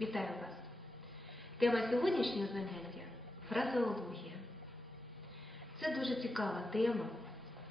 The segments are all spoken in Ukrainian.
Вітаю вас! Тема сьогоднішнього заняття фразеологія. Це дуже цікава тема,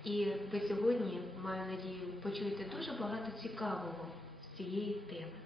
і ви сьогодні, маю надію, почуєте дуже багато цікавого з цієї теми.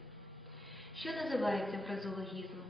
Що називається фразеологізмом?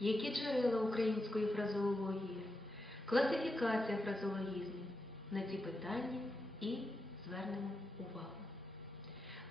Які джерела української фразеології? Класифікація фразеологізмів? На ці питання і звернемо увагу.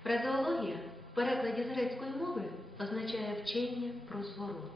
Фразеологія в перекладі з грецької мови означає вчення про зворот.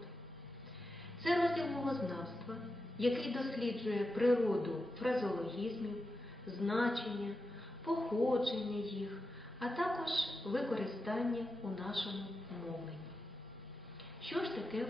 Це розділ мовознавства, який досліджує природу фразеологізмів, значення, походження їх, а також використання у нашому мовленні. Що ж таке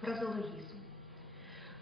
фразеологізм?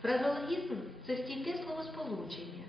Фразеологізм це стійке словосполучення,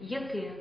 яке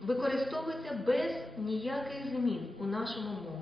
використовується без ніяких змін у нашому мовленні.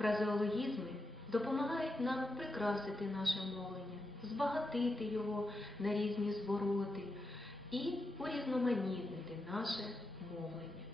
Фразеологізми допомагають нам прикрасити наше мовлення, збагатити його на різні звороти і урізноманітнити наше мовлення.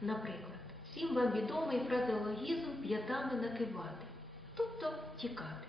Наприклад, всім вам відомий фразеологізм п'ятами накивати, тобто тікати.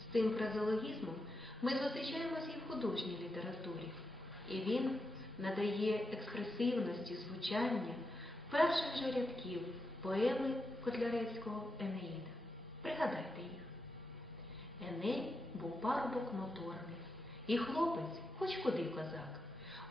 З цим фразеологізмом ми зустрічаємося і в художній літературі, і він надає експресивності звучання перших же рядків поеми Котляревського Енеїда. Пригадайте їх. Еней був парубок моторний, і хлопець, хоч куди козак,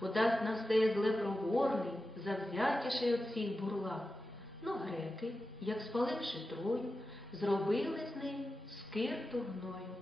удасть на все зле проворний, завзятіший от всіх бурлак. Но греки, як спаливши трою, зробили з неї скирту гною.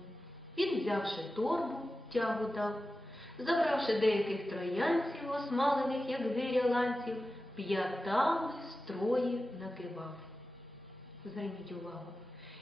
Він, взявши торбу, тягу дав, забравши деяких троянців, осмалених, як гиря ланців, п'ятами строї накивав. Зверніть увагу,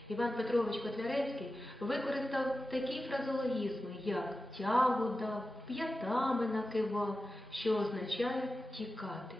Іван Петрович Котляревський використав такі фразологізми, як тягу дав, п'ятами накивав, що означають тікати,